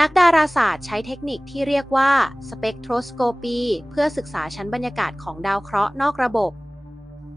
นักดาราศาสตร์ใช้เทคนิคที่เรียกว่าสเปกโทรสโคปีเพื่อศึกษาชั้นบรรยากาศของดาวเคราะห์นอกระบบ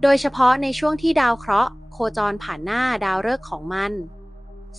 โดยเฉพาะในช่วงที่ดาวเคราะห์โคจรผ่านหน้าดาวฤกษ์ของมัน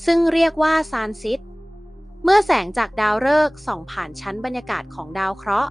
ซึ่งเรียกว่าซานซิตเมื่อแสงจากดาวฤกษ์ส่องผ่านชั้นบรรยากาศของดาวเคราะห์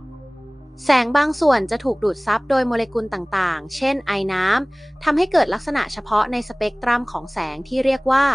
แสงบางส่วนจะถูกดูดซับโดยโมเลกุลต่างๆ เช่นไอน้ำทำให้เกิดลักษณะเฉพาะในสเปกตรัมของแสงที่เรียกว่า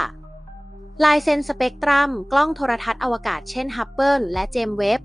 ลายเซ็นสเปกตรัม กล้องโทรทัศน์อวกาศเช่นฮับเบิลและเจมเว็บ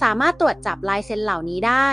สามารถตรวจจับลายเซ็นเหล่านี้ได้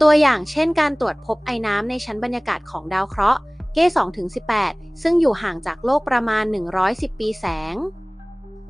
ตัวอย่างเช่นการตรวจพบไอน้ำในชั้นบรรยากาศของดาวเคราะห์เก้2-18 ซึ่งอยู่ห่างจากโลกประมาณ 110 ปีแสง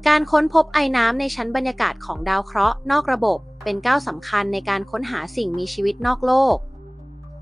การค้นพบไอน้ำในชั้นบรรยากาศของดาวเคราะห์นอกระบบ เป็นก้าวสำคัญในการค้นหาสิ่งมีชีวิตนอกโลก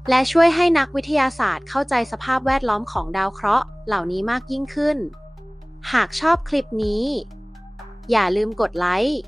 และช่วยให้นักวิทยาศาสตร์เข้าใจสภาพแวดล้อมของดาวเคราะห์เหล่านี้มากยิ่งขึ้น หากชอบคลิปนี้ อย่าลืมกดไลค์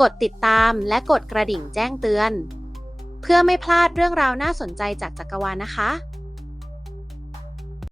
กดติดตามและกดกระดิ่งแจ้งเตือน เพื่อไม่พลาดเรื่องราวน่าสนใจจากจักรวาลนะคะ